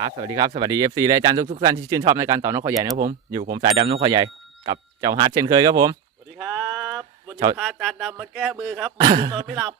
ครับสวัสดีครับสวัสดีเอฟซีและอาจารย์ทุกทุกๆท่านที่ชื่นชอบในการต่อนกขอใหญ่นะครับผมอยู่ผมสายดำนกขอใหญ่กับเจ้าฮาร์ดเช่นเคยครับผมสวัสดีครับวันนี้เช้าพาอาจารย์ดำมาแก้มือครับเมื่อคืนนอนไม่หลับ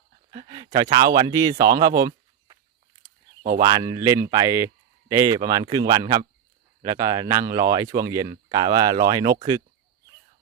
เช้าเช้าๆวันที่สองครับผมเมื่อวานเล่นไปได้ประมาณครึ่งวันครับ แล้วก็นั่งรอไอ้ช่วงเย็นกะว่ารอให้นกคึก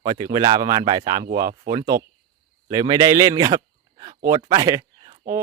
พอถึงเวลาประมาณบ่ายสามกว่าฝนตกเลยไม่ได้เล่นครับอดไป โอ้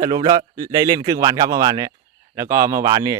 สรุปแล้วได้เล่นครึ่งวันครับเมื่อวานเนี้ย แล้วก็เมื่อวานนี่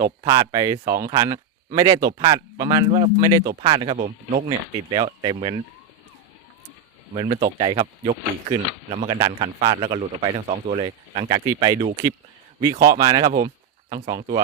ตบพลาดไปสองครั้ง ไม่ได้ตบพลาดประมาณว่าไม่ได้ตบพลาดนะครับ ผมนกเนี่ยติดแล้ว แต่เหมือน เหมือนมันตกใจครับ ยกปีกขึ้น แล้วมันก็ดันขันฟาดแล้วก็หลุดออกไปทั้งสองตัวเลย หลังจากที่ไปดูคลิปวิเคราะห์มานะครับผมทั้งสองตัว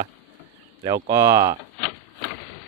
แล้วก็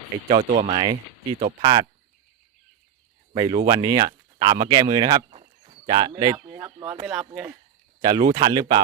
ไอ้เจ้าตัวหมายที่ตบพลาด ไม่รู้วันนี้อะ ตามมาแก้มือนะครับ จะไม่ได้หลับไงครับนอนไม่หลับไง จะรู้ทันหรือเปล่า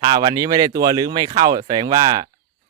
ถ้าวันนี้ไม่ได้ตัวหรือไม่เข้าแสดงว่า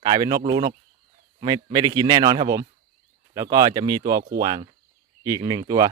กลายเป็นนกรู้นก ไม่ไม่ได้กินแน่นอนครับผม แล้วก็จะมีตัวคูอ่างอีกหนึ่งตัว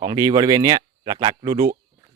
ของดีบริเวณเนี้ยหลักๆดูดู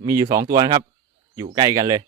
มีอยู่สองตัวนะครับ อยู่ใกล้กันเลย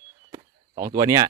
สองตัวเนี้ย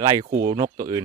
ไล่คูนกตัวอื่น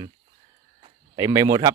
เต็มไปหมดครับ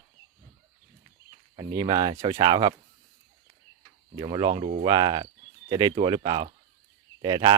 วันนี้มาเช้าๆครับ เดี๋ยวมาลองดูว่าจะได้ตัวหรือเปล่า แต่ถ้า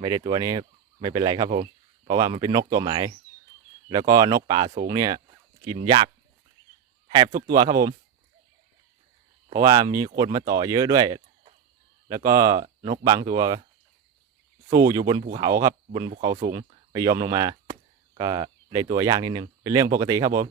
ไม่ได้ตัวนี้ไม่เป็นไรครับผม ราะว่ามันเป็นนกตัวหมาย แล้วก็นกป่าสูงเนี่ย กินยากแทบทุกตัวครับผม เพราะว่ามีคนมาต่อเยอะด้วย แล้วก็นกบางตัว สู้อยู่บนภูเขาครับ บนภูเขาสูงไม่ยอมลงมา ก็ได้ตัวยากนิดนึง เป็นเรื่องปกติครับผม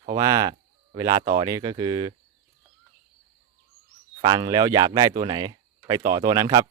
เพราะว่าเวลาต่อนี่ก็คือ ฟังแล้วอยากได้ตัวไหน ไปต่อตัวนั้นครับ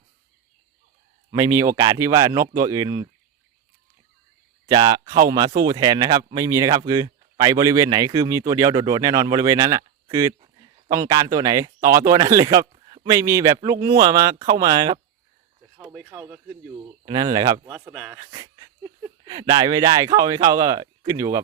ไม่มีโอกาสที่ว่านกตัวอื่น จะเข้ามาสู้แทนนะครับ ไม่มีนะครับ คือไปบริเวณไหนคือมีตัวเดียวโดดๆแน่นอนบริเวณนั้นอะ คือต้องการตัวไหน ต่อตัวนั้นเลยครับ ไม่มีแบบลูกมั่วมาเข้ามาครับ จะเข้าไม่เข้าก็ขึ้นอยู่นั่นแหละครับวาสนา ได้ไม่ได้เข้าไม่เข้าก็ขึ้นอยู่กับ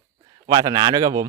วาสนาด้วยครับผม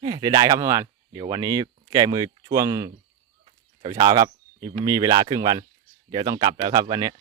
แหม่เสียดายครับเมื่อวานเดี๋ยววันนี้แก้มือช่วงเช้าๆครับ มีมีเวลาครึ่งวัน เดี๋ยวต้องกลับแล้วครับวันเนี้ย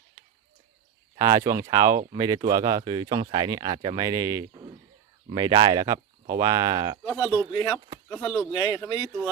ถ้าช่วงเช้าไม่ได้ตัวก็คือช่วงสายนี่อาจจะไม่ได้ไม่ได้แล้วครับ เพราะว่าก็สรุปไงครับ ก็สรุปไงถ้าไม่ได้ตัว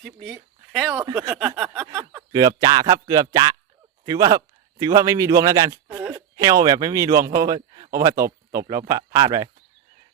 ทริปนี้แฮวเกือบจะครับ เกือบจะถือว่าถือว่าไม่มีดวงแล้วกันเฮลแบบไม่มีดวงเพราะว่าเพราะว่าตบตบแล้วพลาพลาดไป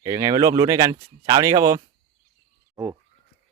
เดี๋ยวยังไงมาร่วมรุ้นด้วยกัน เช้านี้ครับผมโอ้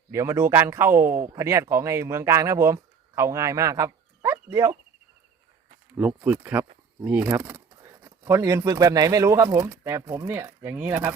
เดี๋ยวมาดูการเข้าพะเนียดของไอ้เมืองการครับผม เข้าง่ายมากครับแป๊บเดียว นกฝึกครับ นี่ครับ คนอื่นฝึกแบบไหนไม่รู้ครับ ผม แต่ผมเนี่ยอย่างนี้แหละครับ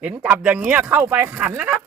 เห็นจับอย่างเงี้ยเข้าไปขันนะครับ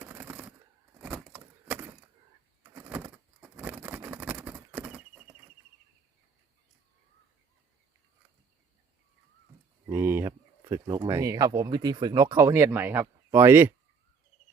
นี่ครับ ฝึกนกใหม่ นี่ครับ ผมวิธีฝึกนกเข้าพะเนียดใหม่ครับ ปล่อยดิ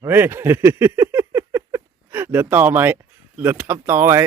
เฮ้ย เดี๋ยวต่อไหมเดี๋ยวทับต่อไว้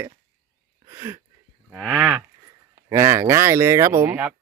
อ่า ง่าง่ายเลยครับผมเห็นไหครับ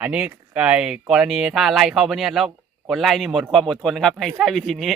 อันนี้ไอ้กรณีถ้าไล่เข้าไปเนี่ยแล้วคนไล่นี่หมดความอดทนนะครับ ให้ใช้วิธีนี้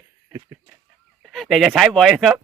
แต่จะใช้บ่อยนะครับ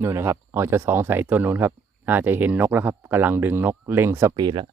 นู่นนะครับเอาจะสองใส่ต้นนู้นครับ น่าจะเห็นนกแล้วครับกำลังดึงนกเร่งสปีดแล้ว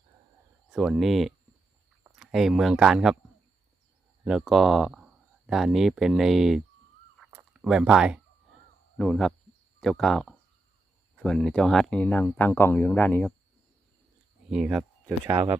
ส่วนนี้ไอ้เมืองการครับ แล้วก็ด้านนี้เป็นในแวมไพร์นู่นครับ เจ้าก้าว ส่วนเจ้าฮัทนี่นั่งตั้งกล้องอยู่ทางด้านนี้ครับ นี่ครับเจ้าเช้าครับ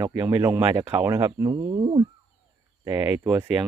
นกยังไม่ลงมาจากเขานะครับ นู้นแต่ไอตัวเสียง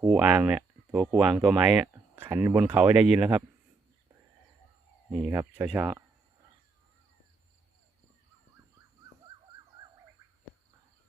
คูอ่างเนี่ย ตัวคูอ่างตัวไม้เนี่ยขันบนเขาให้ได้ยินแล้วครับ นี่ครับเช้าเช้าๆ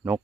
นก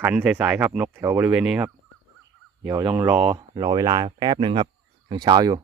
ขันสายๆครับ นกแถวบริเวณนี้ครับ เดี๋ยวต้องรอรอเวลาแป๊บหนึ่งครับยังเช้าอยู่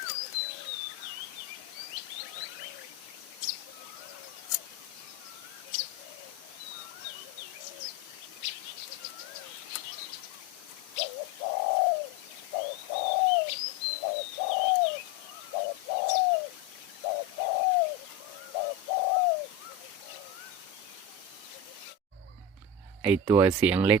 ไอตัวเสียงเล็ก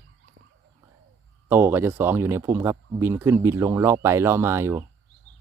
โตก็จะสองอยู่ในพุ่มครับ บินขึ้นบินลงล่อไปล่อมาอยู่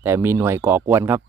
แต่มีหน่วยก่อกวนครับ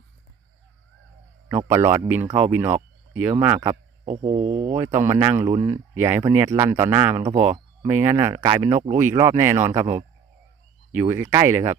นกประหลอดบินเข้าบินออกเยอะมากครับ โอ้โห ต้องมานั่งลุ้นอย่าให้พเนียดลั่นต่อหน้ามันก็พอ ไม่งั้นอะกลายเป็นนกรู้อีกรอบแน่นอนครับผมอยู่ใกล้ๆเลยครับ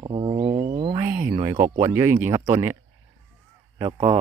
โอ้ยหน่วยก่อกวนเยอะจริงๆครับต้นเนี้ยแล้วก็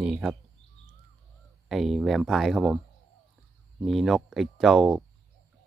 นี่ครับ ไอแวมไพร์ครับผม มีนกไอเจ้า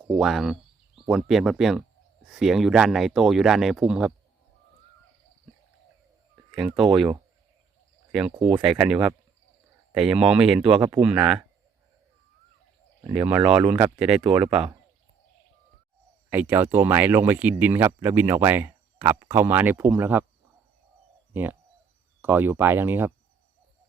ขวางปวนเปลี่ยนปวนเปียงเสียงอยู่ด้านในโตอยู่ด้านในพุ่มครับ เสียงโตอยู่ เสียงคูใส่กันอยู่ครับ แต่ยังมองไม่เห็นตัวครับพุ่มหนา เดี๋ยวมารอลุ้นครับ จะได้ตัวหรือเปล่า ไอเจ้าตัวไหมลงไปกินดินครับ แล้วบินออกไป กลับเข้ามาในพุ่มแล้วครับ เนี่ยก็อยู่ปลายทางนี้ครับ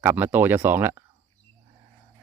กลับมาโตจะสองแล้ว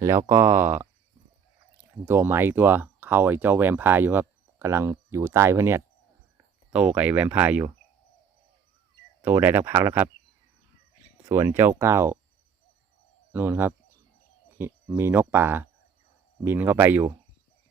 แล้วก็ ตัวไมอีกตัวเข้าไอ้เจ้าแวมพร์อยู่ครับกำลังอยู่ใต้พระเนียดโตกับไอ้แวมพร์อยู่ โตได้สักพักแล้วครับ ส่วนเจ้าเก้านู่นครับ มีนกป่า บินเข้าไปอยู่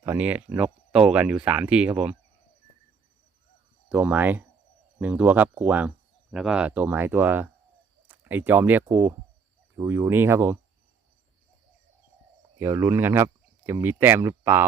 ตอนนี้นกโตกันอยู่สามที่ครับผม ตัวไม้หนึ่งตัวครับกูวาง แล้วก็ตัวไม้ตัว ไอจอมเรียกครูอยู่อยู่นี่ครับผม เดี๋ยวลุ้นกันครับ จะมีแต้มหรือเปล่า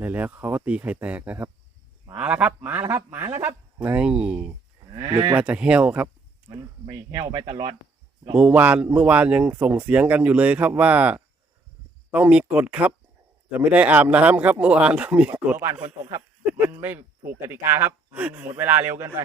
เลยแล้วเขาก็ตีไข่แตกนะครับ มาแล้วครับ มาแล้วครับ มาแล้วครับ นี่อ่นึกว่าจะแห้วครับมันไม่ แห้วไปตลอดเมื่อวานเมื่อวานยังส่งเสียงกันอยู่เลยครับว่า ต้องมีกฎครับ จะไม่ได้อาบน้ำครับ เมื่อวานต้องมีกฎเมื่อวานฝนตกครับ มันไม่ถูกกติกาครับมันหมดเวลาเร็วเกินไป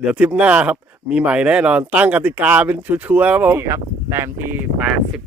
เดี๋ยวทริปหน้าครับ มีใหม่แน่นอนตั้งกติกาเป็นชัวร์ๆครับผมนี่ครับแต้มที่แปดสิบ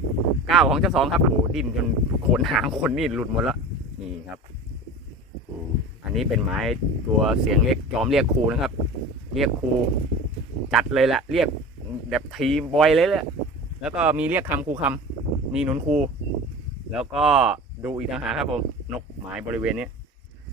เก้าของเจ้าสองครับโอ้โหดิ้นจนขนหางคนนี่หลุดหมดแล้วนี่ครับอันนี้เป็นไม้ตัวเสียงเรียกจอมเรียกครูนะครับ เรียกครู จัดเลยแหละเรียกแบบทีบอยเลยแหละแล้วก็มีเรียกคำครูคำมีหนุนครูแล้วก็ดูอีกนะหาครับผมนกหมายบริเวณนี้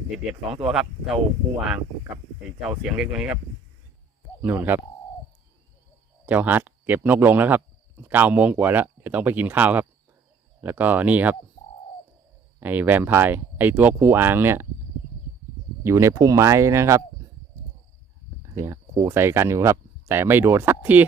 เด็ดๆสองตัวครับ เจ้าครูอ่างกับไอเจ้าเสียงเล็กตัวนี้ครับนู่นครับ เจ้าฮัทเก็บนกลงแล้วครับเก้าโมงกว่าแล้วเดี๋ยวต้องไปกินข้าวครับ แล้วก็นี่ครับ ไอแวมไพร์ไอตัวครูอ่างเนี่ย อยู่ในพุ่มไม้นะครับเนี่ยคูใส่กันอยู่ครับ แต่ไม่โดดสักที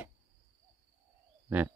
นะ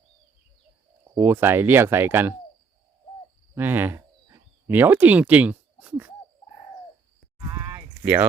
คู่ใส่เรียกใส่กันแหม่เหนียวจริง ๆ เดี๋ยว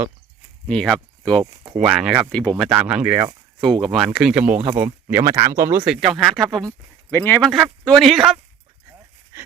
นี่ครับ ตัวครูหวางนะครับ ที่ผมมาตามครั้งที่แล้ว สู้กับมาณครึ่งชั่วโมงครับผม เดี๋ยวมาถามความรู้สึกเจ้าฮาร์ดครับผมเป็นไงบ้างครับ ตัวนี้ครับ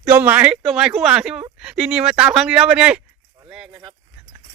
ตัวไม้ตัวไม้ครูหวางที่ที่นี่มาตามครั้งที่แล้วเป็นไงตอนแรกนะครับ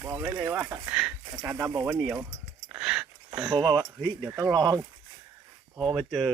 บอกได้เลยว่าอาจารย์ดำบอกว่าเหนียว ผมบอกว่าเฮ้ยเดี๋ยวต้องลอง พอมาเจอ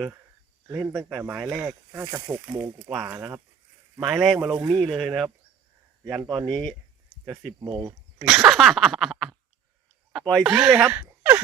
เล่นตั้งแต่ไม้แรกน่าจะหกโมงกว่านะครับ ไม้แรกมาลงนี่เลยนะครับ ยันตอนนี้จะสิบโมงปล่อยทิ้งเลยครับ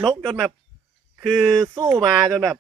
นกจนแบบ คือสู้มาจนแบบ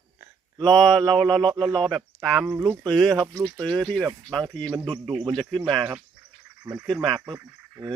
รอเราเราเราเรารอแบบตามลูกตื้อครับ ลูกตื้อที่แบบบางทีมันดุดดุมันจะขึ้นมาครับ มันขึ้นมาปุ๊บ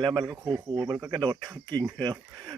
แล้วมันก็คูคูมันก็กระโดดกลับกิ่งครับ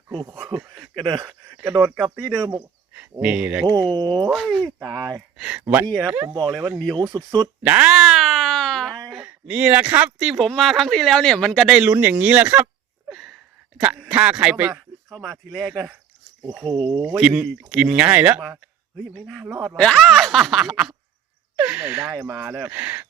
คูคูกระโดดกระโดดกลับที่เดิมบอกโอ้นี่แหละ โอ้ยตายวันนี่ครับผมบอกเลยว่าเหนียวสุดด้าๆนี่แหละครับ ที่ผมมาครั้งที่แล้วเนี่ย มันก็ได้ลุ้นอย่างนี้แหละครับ ถ้าถ้าใครไป เข้ามาเข้ามาทีแรกนะโอ้โหกินกินง่ายแล้วเข้มเฮ้ยไม่น่ารอดว่ะอ้า ที่ไหนได้มาแล้ว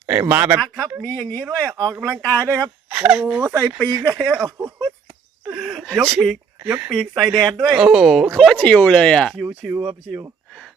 เอ้ยมาแบบ พักครับ มีอย่างนี้ด้วย ออกกำลังกายด้วยครับ โอ้โหใส่ปีกด้วยโอ้โหยกปีก ยกปีกใส่แดดด้วย โอ้โหโคตรชิลเลยอะชิวชิวครับชิว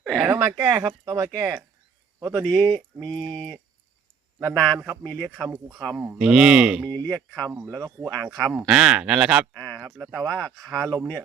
แต่ต้องมาแก้ครับ ต้องมาแก้ เพราะตัวนี้มีนานๆครับ มีเรียกคำครูคำแล้วนี่ก็มีเรียกคำแล้วก็ครูอ่างคำอ่านั่นแหละครับ อ่าครับ แล้วแต่ว่าคาลมเนี่ย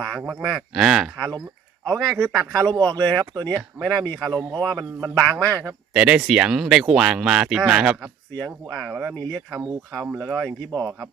บางมากอ่าๆคาลม เอาง่ายคือตัดคาลมออกเลยครับ ตัวเนี้ยไม่น่ามีคาลมเพราะว่ามันมันบางมากครับแต่ได้เสียงได้คู่อ่างมาติดมาครับอ่เสียงครูอ่างแล้วก็มีเรียกคำครูคำแล้วก็อย่างที่บอกครับ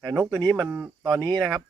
แต่นกตัวนี้มันตอนนี้นะครับ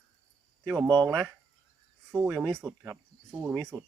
ที่ผมมองนะ สู้ยังไม่สุดครับ สู้ยังไม่สุด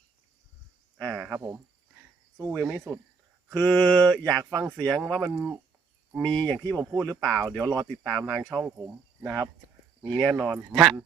อ่าครับ ผม สู้ยังไม่สุด คืออยากฟังเสียงว่ามันมีอย่างที่ผมพูดหรือเปล่า เดี๋ยวรอติดตามทางช่องผมนะครับ มีแน่นอนถ้ามัน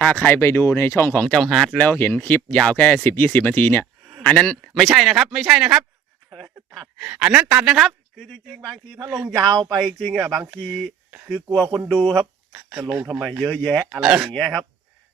ถ้าใครไปดูในช่องของเจ้าฮาร์ดแล้วเห็นคลิปยาวแค่สิบยี่สิบนาทีเนี่ย อันนั้นไม่ใช่นะครับ ไม่ใช่นะครับ อันนั้นตัดนะครับ คือจริง ๆ บางทีถ้าลงยาวไปจริงอะบางที คือกลัวคนดูครับ จะลงทำไมเยอะแยะอะไรอย่างเงี้ยครับ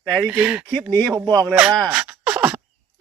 แต่จริงๆ คลิปนี้ผมบอกเลยว่า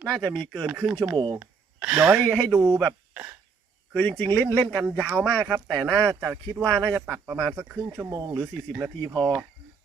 น่าจะมีเกินครึ่งชั่วโมงเดี๋ยวให้ให้ดูแบบ คือจริง ๆ เล่นเล่นกันยาวมากครับ แต่น่าจะคิดว่าน่าจะตัดประมาณสักครึ่งชั่วโมงหรือสี่สิบนาทีพอ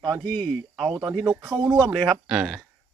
ตอนที่เอาตอนที่นกเข้าร่วมเลยครับ อ่า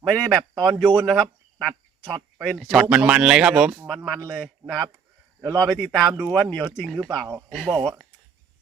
ไม่ได้แบบตอนโยนนะครับ ตัดช็อตเป็นช็อตมันๆเลยครับผม มันๆเลยนะครับ เดี๋ยวรอไปติดตามดูว่าเหนียวจริงหรือเปล่า ผมบอกว่า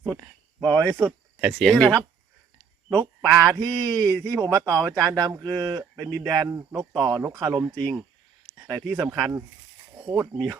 สุดบอกเลยสุดแต่เสียงนี่ดี นะครับ นกป่าที่ที่ผมมาต่ออาจารย์ดำคือเป็นดินแดนนกต่อนกคารมจริง แต่ที่สำคัญโคตรเหนียว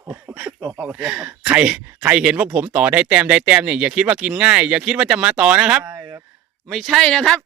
บอกเลยครับใครใครเห็นพวกผมต่อได้แต้มได้แต้มเนี่ยอย่าคิดว่ากินง่าย อย่าคิดว่าจะมาต่อนะครับ ใช่ครับ ไม่ใช่นะครับ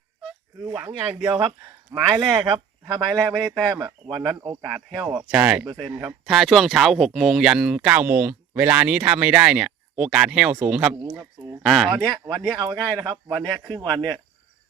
คือหวังอย่างเดียวครับ ไม้แรกครับ ถ้าไม้แรกไม่ได้แต้มอะวันนั้นโอกาสแห้วอะใช่ เปอร์เซ็นต์ครับถ้าช่วงเช้าหกโมงยันเก้าโมงเวลานี้ถ้าไม่ได้เนี่ย โอกาสแห้วสูงครับ สูงครับสูงอ่า ตอนเนี้ยวันเนี้ยเอาง่ายนะครับ วันเนี้ยครึ่งวันเนี่ย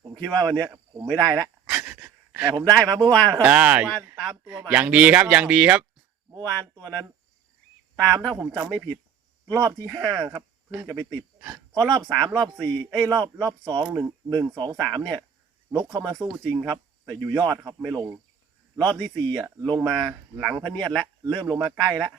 ผมคิดว่าวันเนี้ยผมไม่ได้แล้วแต่ผมได้มาเมื่อวานครับอ่า เมื่อวานตามตัวหมาอย่างดีครับแล้วก็อย่างดีครับ เมื่อวานตัวนั้น ตามถ้าผมจำไม่ผิด รอบที่ห้าครับเพิ่งจะไปติด เพราะรอบสามรอบสี่เอ้ยรอบรอบสองหนึ่งหนึ่งสองสามเนี่ย นกเข้ามาสู้จริงครับ แต่อยู่ยอดครับไม่ลง รอบที่สี่อะลงมาหลังพะเนียดแล้วเริ่มลงมาใกล้แล้ว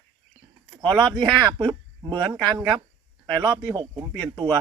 พอรอบที่ห้าปุ๊บเหมือนกันครับ แต่รอบที่หกผมเปลี่ยนตัว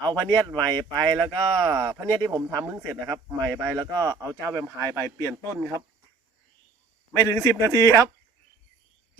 เอาพะเนียดใหม่ไปแล้วก็พะเนียดที่ผมทำเพิ่งเสร็จนะครับ ใหม่ไปแล้วก็เอาเจ้าแวมไพร์ไปเปลี่ยนต้นครับ ไม่ถึงสิบนาทีครับ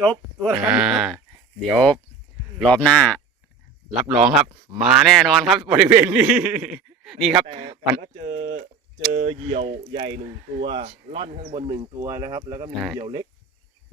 จบตัวนั้นอ่าเดี๋ยวรอบหน้า รับรองครับ มาแน่นอนครับบริเวณนี้ นี่ครับ แต่มัแต่นก็เจอเจอเหยี่ยวใหญ่หนึ่งตัวล่อนข้างบนหนึ่งตัวนะครับ แล้วก็มีใช่ เหยี่ยวเล็ก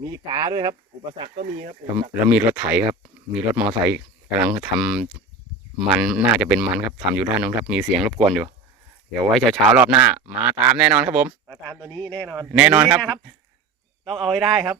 มีกาด้วยครับ อุปสรรคก็มีครับอุปแล้วสรรคแล้วมีรถไถครับ มีรถมอไซค์กำลังทำมันน่าจะเป็นมันครับทำอยู่ด้านนู้นครับ มีเสียงรบกวนอยู่ เดี๋ยวไว้เช้าๆรอบหน้า มาตามแน่นอนครับผม มาตามตัวนี้แน่นอนแน่นอนครับ ตัวต้องเอาให้ได้ครับ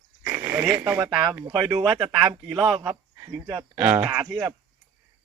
ตัวนี้ต้องมาตามคอยดูว่าจะตามกี่รอบครับ ถึงจะโอกาสที่แบบ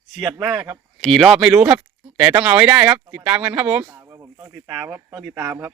เฉียดมากครับกี่รอบไม่รู้ครับ แต่ต้องเอาให้ได้ครับ ติดตามกันครับผม ติดตามครับผมต้องติดตามครับต้องติดตามครับ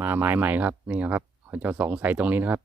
มาไม้ใหม่ครับนี่ครับเขาเจ้าสองใส่ตรงนี้นะครับ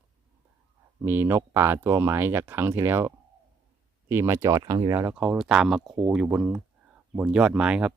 มีนกป่าตัวหมายจากครั้งที่แล้ว ที่มาจอดครั้งที่แล้ว แล้วเขาตามมาคูอยู่บนบนยอดไม้ครับ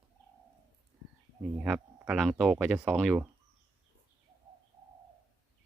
นี่ครับกำลังโตกว่าเจ้าสองอยู่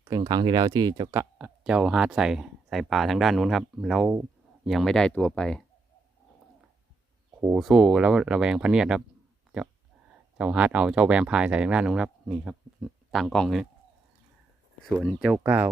ครึ่งครั้งที่แล้วที่เจ้ากะเจ้าฮาร์ดใส่ใส่ป่าทางด้านนู้นครับ แล้วยังไม่ได้ตัวไปูสู้แล้วระแวงพะเนียดครับ เจ้าเจ้าฮาร์ดเอาเจ้าแวมพร์ใส่ทางด้านนู้นครับ นี่ครับตั้งกล้องนี้ส่วนเจ้าก้าว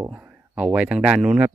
เอาไว้ทางด้านนู้นครับ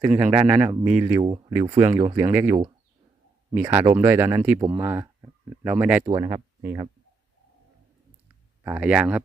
ซึ่งทางด้านนั้นอะมีหลิวหลิวเฟืองอยู่เสียงเรียกอยู่ มีคารมด้วยตอนนั้นที่ผมมาแล้วไม่ได้ตัวนะครับ นี่ครับป่ายางครับ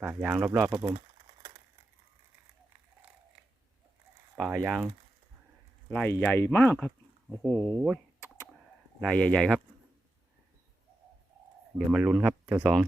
ป่ายางรอบๆครับผม ป่ายางไร่ใหญ่มากครับ โอ้โหไร่ใหญ่ ๆ ครับ เดี๋ยวมันลุ้นครับ เจ้าสอง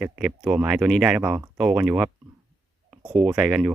จะเก็บตัวหมายตัวนี้ได้หรือเปล่า โตกันอยู่ครับ โคใส่กันอยู่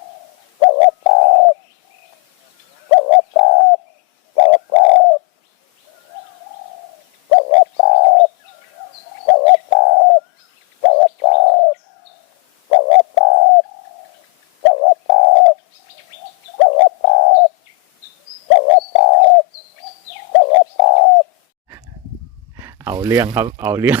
เอาเรื่องครับ เอาเรื่อง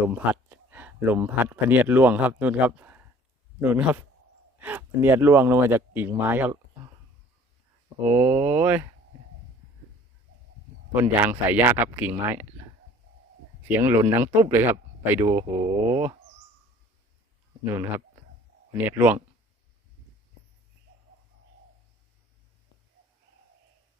ลมพัด ลมพัดพเนียดล่วงครับนู่นครับนู่นครับพเนียดล่วงลงมาจากกิ่งไม้ครับ โอ้ยต้นยางใส่ยากครับกิ่งไม้ เสียงหล่นดังตุ๊บเลยครับ ไปดูโหนู่นครับเนียดล่วง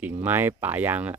กิ่งไม้ป่ายางอะ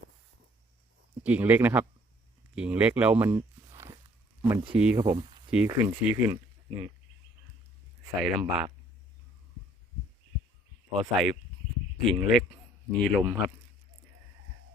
กิ่งเล็กนะครับ กิ่งเล็กแล้วมัน มันชี้ครับผม ชี้ขึ้นชี้ขึ้นนี่ใส่ลำบาก พอใส่กิ่งเล็ก มีลมครับ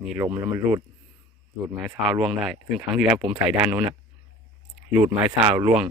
มีลมแล้วมันรูดรูดไม้เท้าร่วงได้ ซึ่งครั้งที่แล้วผมใส่ด้านนู้นอะรูดไม้เท้าร่วง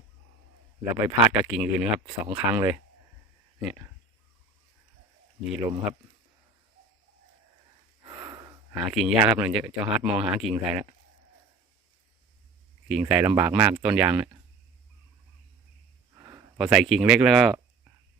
แล้วไปพาดกับกิ่งอื่นครับสองครั้งเลย เนี่ย มีลมครับ หากิ่งยากครับหนึ่งเจ้าฮาร์ดมองหากิ่งใส่แล้วกิ่งใส่ลำบากมากต้นยางเนี่ยพอใส่กิ่งเล็กแล้วก็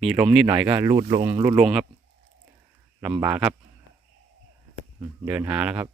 มีลมนิดหน่อยก็รูดลงรูดลงครับลำบากครับ เดินหาแล้วครับ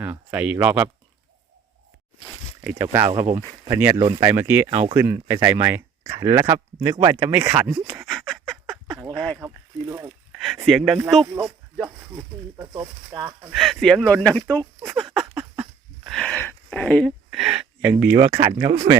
อ้าวใส่อีกรอบครับ อ้เจ้าก้าวครับผมพะเนียดหล่นไปเมื่อกี้เอาขึ้นไปใส่ไม้ขันแล้วครับ นึกว่าจะไม่ขัน ครั้งแรกครับที่ร่วงเสียงดังนัตุ๊บ กลบย่อมมีประสบการณ์เสียงหล่นดังตุ๊บ ไอ้ยังดีว่าขันครับแหม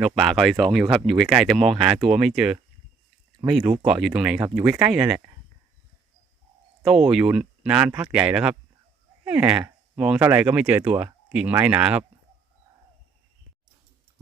นกป่าคอยสองอยู่ครับ อยู่ใกล้ๆแต่มองหาตัวไม่เจอ ไม่รู้เกาะอยู่ตรงไหนครับ อยู่ใกล้ๆนั่นแหละ โต้อยู่นานพักใหญ่แล้วครับแหมมองเท่าไหร่ก็ไม่เจอตัว กิ่งไม้หนาครับ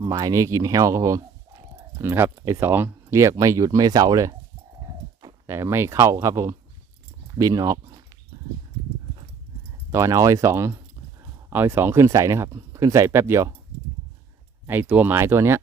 หมายนี้กินแห้วครับผมนะครับไอสองเรียกไม่หยุดไม่เสาเลย แต่ไม่เข้าครับผม บินออก ตอนเอาไอสองเอาไอสองขึ้นใส่นะครับ ขึ้นใส่แป๊บเดียว ไอตัวหมายตัวเนี้ย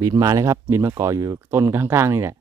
บินมาเลยครับ บินมาเก่ออยู่ต้นข้างๆนี่แหละ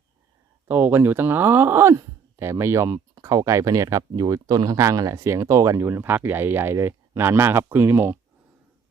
โตกันอยู่ตั้งนานแต่ไม่ยอมเข้าใกล้พเนียดครับ อยู่ต้นข้างๆนั่นแหละ เสียงโตกันอยู่พักใหญ่ๆเลย นานมากครับครึ่งชั่วโมง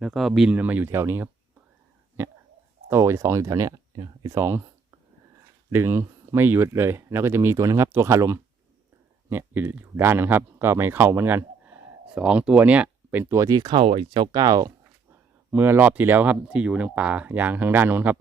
แล้วก็บินมาอยู่แถวนี้ครับ เนี่ย โตจะสองอยู่แถวเนี้ยไอ้สองดึงไม่หยุดเลย แล้วก็จะมีตัวนึงครับ ตัวคาลมเนี่ยอยู่อยู่ด้านนั้นครับ ก็ไม่เข้าเหมือนกันสองตัวเนี้ยเป็นตัวที่เข้าไอ้เจ้าเก้าเมื่อรอบที่แล้วครับ ที่อยู่ในป่ายางทางด้านโน้นครับ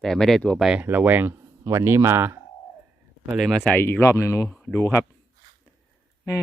แต่ไม่ได้ตัวไประแวงวันนี้มา ก็เลยมาใส่อีกรอบหนึ่งนูดูครับแม่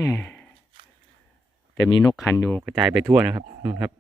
แต่มีนกขันอยู่กระจายไปทั่วนะครับนู่นครับ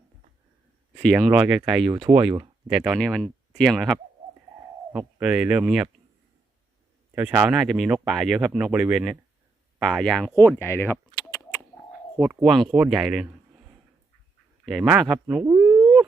เสียงลอยไกลๆอยู่ทั่วอยู่ แต่ตอนนี้มันเที่ยงแล้วครับ นกเลยเริ่มเงียบ เช้าๆน่าจะมีนกป่าเยอะครับ นกบริเวณเนี้ยป่ายางโคตรใหญ่เลยครับ โคตรกว้างโคตรใหญ่เลย ใหญ่มากครับนู้น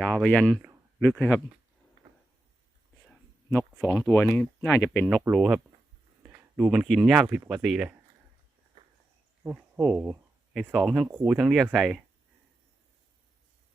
ยาวไปยันลึกเลยครับ นกสองตัวนี้น่าจะเป็นนกโลครับ ดูมันกินยากผิดปกติเลย โอ้ไอสองทั้งคูทั้งเรียกใส่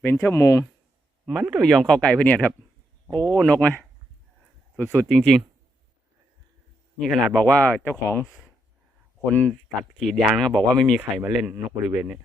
เป็นชั่วโมง มันก็ยอมเข้าใกลพเนียดครับ โอ้นกไหมสุดๆจริง ๆ นี่ขนาดบอกว่าเจ้าของคนตัดขีดยางนะครับบอกว่าไม่มีใครมาเล่นนกบริเวณเนี้ย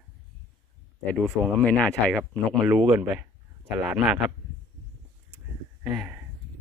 แต่ดูทรงแล้วไม่น่าใช่ครับ นกมันรู้เกินไป ฉลาดมากครับ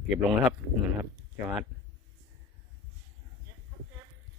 เก็บลงแล้วครับนั่นครับเจ้าอาร์ต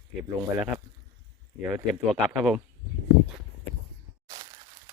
เก็บลงไปแล้วครับ เดี๋ยวเตรียมตัวกลับครับผม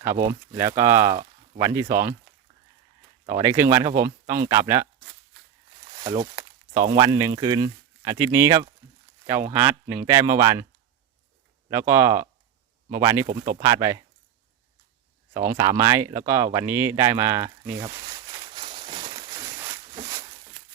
ครับผม แล้วก็วันที่สองต่อได้ครึ่งวันครับผม ต้องกลับแล้ว สรุปสองวันหนึ่งคืน อาทิตย์นี้ครับ เจ้าฮาร์ดหนึ่งแต้มเมื่อวาน แล้วก็เมื่อวานนี้ผมตบพลาดไปสองสามไม้ แล้วก็วันนี้ได้มานี่ครับ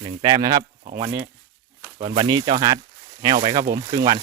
หนึ่งแต้มนะครับ ของวันนี้ ส่วนวันนี้เจ้าฮาร์ดแห้วไปครับผม ครึ่งวัน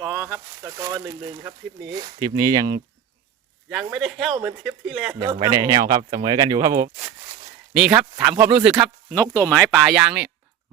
กอร์ครับสกอร์หนึ่งหนึ่งครับทริปนี้ ทริปนี้ยังยังไม่ได้แห้วเหมือนทริปที่แล้วยังไม่ได้แห้วครับ เสมอกันอยู่ครับผมนี่ครับถามความรู้สึกครับ นกตัวหมายป่ายางนี่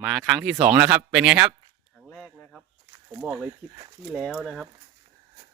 มาครั้งที่สองแล้วครับ เป็นไงครับครั้งแรกนะครับ ผมบอกเลยทริปที่แล้วนะครับ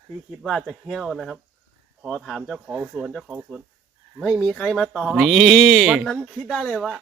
ที่คิดว่าจะแห้วนะครับ พอถามเจ้าของสวนเจ้าของสวน ไม่มีใครมาตอบนี่วันนั้นคิดได้เลยว่า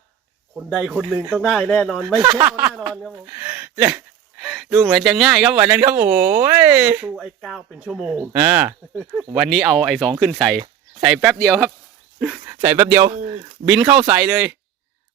คนใดคนหนึ่งต้องได้แน่นอน ไม่แห้วแน่นอนครับผม ดูเหมือนจะง่ายครับวันนั้นครับโอ้ยต้องมาสู้ไอ้ก้าวเป็นชั่วโมงอ่าวันนี้เอาไอ้สองขึ้นใส่ ใส่แป๊บเดียวครับ ใส่แป๊บเดียวเออบินเข้าใส่เลย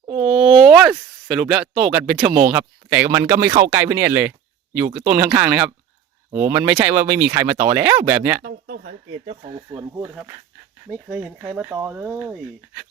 โอ้ยสรุปแล้วโต้กันเป็นชั่วโมงครับ แต่มันก็ไม่เข้าใกล้พะเนียดเลย อยู่ต้นข้างๆนะครับโอ้มันไม่ใช่ว่าไม่มีใครมาต่อแล้วแบบเนี้ยต้องต้องสังเกตเจ้าของสวนพูดครับ ไม่เคยเห็นใครมาต่อเลย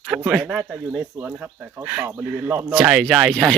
สงสัยน่าจะอยู่ในสวนครับ แต่เขาต่อบริเวณรอบนอกใช่ใช่ใช่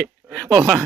เพราะว่า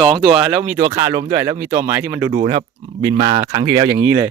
สองตัวแล้วมีตัวคาลมด้วย แล้วมีตัวหมายที่มันดูๆนะครับ บินมาครั้งที่แล้วอย่างนี้เลย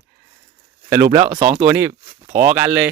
สรุปแล้วสองตัวนี้พอกันเลย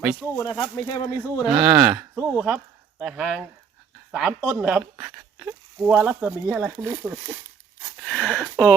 ไม่มาสู้นะครับ ไม่ใช่ว่าไม่สู้นะ อ่า สู้ครับ แต่ห่างสามต้นนะครับ กลัวรัศมีอะไรไม่รู้โอ้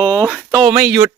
โตไม่หยุด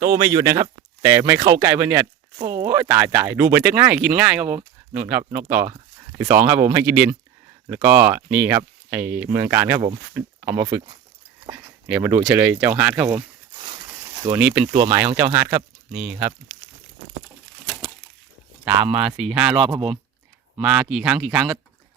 โตไม่หยุดนะครับ แต่ไม่เข้าใกล้เพื่อนเนี่ยโอ้ยตายตายดูเหมือนจะง่ายกินง่ายครับผมนู่นครับ นกต่อไอ้สองครับผมให้กินดิน แล้วก็นี่ครับ ไอ้เมืองการครับผม เอามาฝึก เดี๋ยวมาดูเฉลยเจ้าฮาร์ดครับผม ตัวนี้เป็นตัวหมายของเจ้าฮาร์ดครับ นี่ครับ ตามมาสี่ห้ารอบครับผม มากี่ครั้งกี่ครั้งก็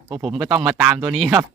พวกผมก็ต้องมาตามตัวนี้ครับ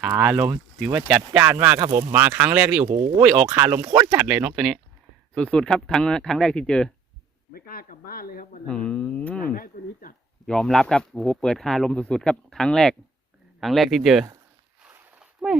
ขาลมถือว่าจัดจ้านมากครับผม มาครั้งแรกนี่โอ้โหออกขาลมโคตรจัดเลยนกตัวนี้ สุดๆครับครั้งครั้งแรกที่เจอ ไม่กล้ากลับบ้านเลยครับวันอืนั้นมอยากได้ตัวนี้จัดยอมรับครับโอ้โหเปิดคาลมสุดๆครับ ครั้งแรก ครั้งแรกที่เจอ ไม่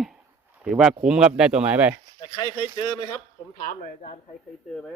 ถือว่าคุ้มครับได้ตัวหมายไป แต่ใครเคยเจอไหมครับ ผมถามหน่อยอาจารย์ใครเคยเจอไหม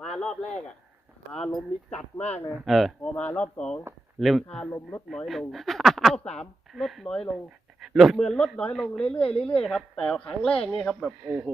มารอบแรกอะคาลมนี้จัดมากเลยเออ พอมารอบสองเริ่ม คาลมลดน้อยลง รอบสามลดน้อยลงลด เหมือนลดน้อยลงเรื่อยๆเรื่อยๆครับแต่ครั้งแรกนี่ครับแบบโอ้โห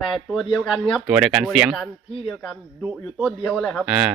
แต่ตัวเดียวกันครับตัวเดียวกันเสียง ตัวดีวที่เดียวกันดุอยู่ต้นเดียวเลยครับ อ่า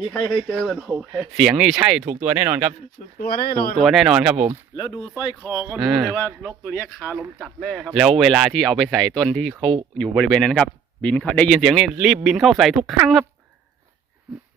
มีใครเคยเจอเหมือนผมไหมเสียงนี่ใช่ถูกตัวแน่นอนครับถูกตัวแน่นถูอกนตัวแน่นอนครับผม แล้วดูสร้อยคอก็รู้อ่าเลยว่านกตัวเนี้ยคาลมจัดแน่ครับ แล้วเวลาที่เอาไปใส่ต้นที่เขาอยู่บริเวณนั้นครับ บินเข้าได้ยินเสียงนี่รีบบินเข้าใส่ทุกครั้งครับ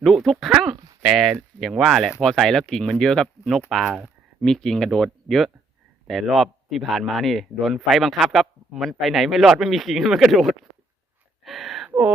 ดุทุกครั้ง แต่อย่างว่าแหละ พอใส่แล้วกิ่งมันเยอะครับ นกป่ามีกิ่งกระโดด เยอะ แต่รอบที่ผ่านมานี่โดนไฟบังคับครับ มันไปไหนไม่รอดไม่มีกิ่งมันกระโดด โอ้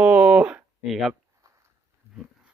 นี่ครับ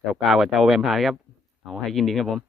เจ้ากาวกับเจ้าแวมไพร์ครับ เอาให้กินดินครับผม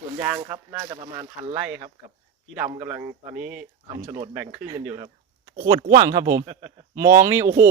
สวนยางครับ น่าจะประมาณพันไร่ครับ กับพี่ดำกำลังตอนนี้ทำโฉนดแบ่งครึ่งกันอยู่ครับ โคตรกว้างครับผม มองนี่โอ้โห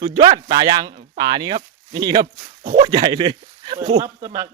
สุดยอดป่ายางป่านี้ครับ นี่ครับ โคตรใหญ่เลย เปิดรับสมัคร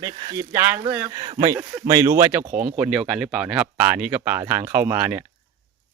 เด็กกรีดยางด้วยครับ ไม่ไม่รู้ว่าเจ้าของคนเดียวกันหรือเปล่านะครับ ป่านี้กับป่าทางเข้ามาเนี่ย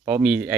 เพราะมีไอ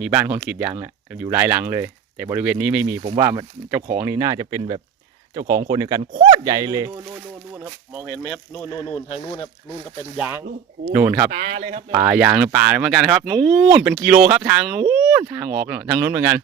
มีบ้านคนกรีดยางน่ะ อยู่หลายหลังเลย แต่บริเวณนี้ไม่มีผมว่ามันเจ้าของนี่น่าจะเป็นแบบ เจ้าของคนเดียวกันโคตรใหญ่เลย นู่นนู่นนู่นนู่นครับ มองเห็นไหมครับ นู่นนู่นนู่นทางนู่นครับ นู่นก็เป็นยางโอ้โหนู่นครับตาเลยครับป่ายางหรือป่าอะไรเหมือนกันครับนู่นเป็นกิโลครับ ทางนู้นทางออกทางนู้นเหมือนกัน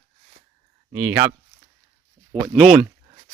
นี่ครับโอ้ยนู่น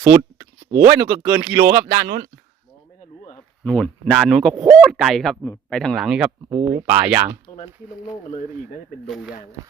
สุดโอ้ยนู่นก็เกินกิโลครับด้านนู้นมองไม่ทะลุอะครับ นู่นด้านนู้นก็โคตรไกลครับนู่นไปทางหลังนี่ครับโอ้ป่ายาง ตรงนั้นที่โล่งๆกันเลยไปอีกน่าจะเป็นดงยางนะ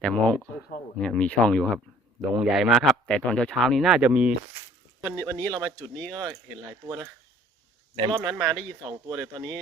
แต่มอง เป็นช่องๆอะ เนี่ยมีช่องอยู่ครับ ดงใหญ่มากครับ แต่ตอนเช้าๆนี่น่าจะมี วันนี้วันนี้เรามาจุดนี้ก็เห็นหลายตัวนะแต่รอบนั้นมาได้ยินสองตัวเลยตอนนี้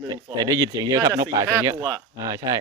หนึ่งสองแต่ได้ยินเสียงเยอะครับนกป่าเสียงเยอะ ตัวอ่าใช่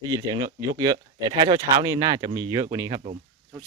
ได้ยินเสียงยกเยอะ แต่ถ้าเช้าๆนี่น่าจะมีเยอะกว่านี้ครับผม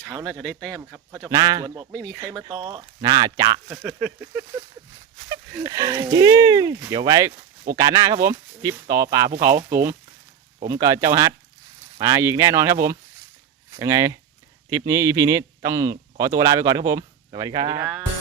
เช้าๆน่าจะได้แต้มครับเพราะเจ้าขอน่างสวนบอกไม่มีใครมาต่อน่าจะ เดี๋ยวไว้ โอกาสหน้าครับผมทริปต่อป่าภูเขาสูง ผมกับเจ้าฮัทมาอีกแน่นอนครับผม ยังไงทริปนี้ EP นี้ต้องขอตัวลาไปก่อนครับผม สวัสดีครับ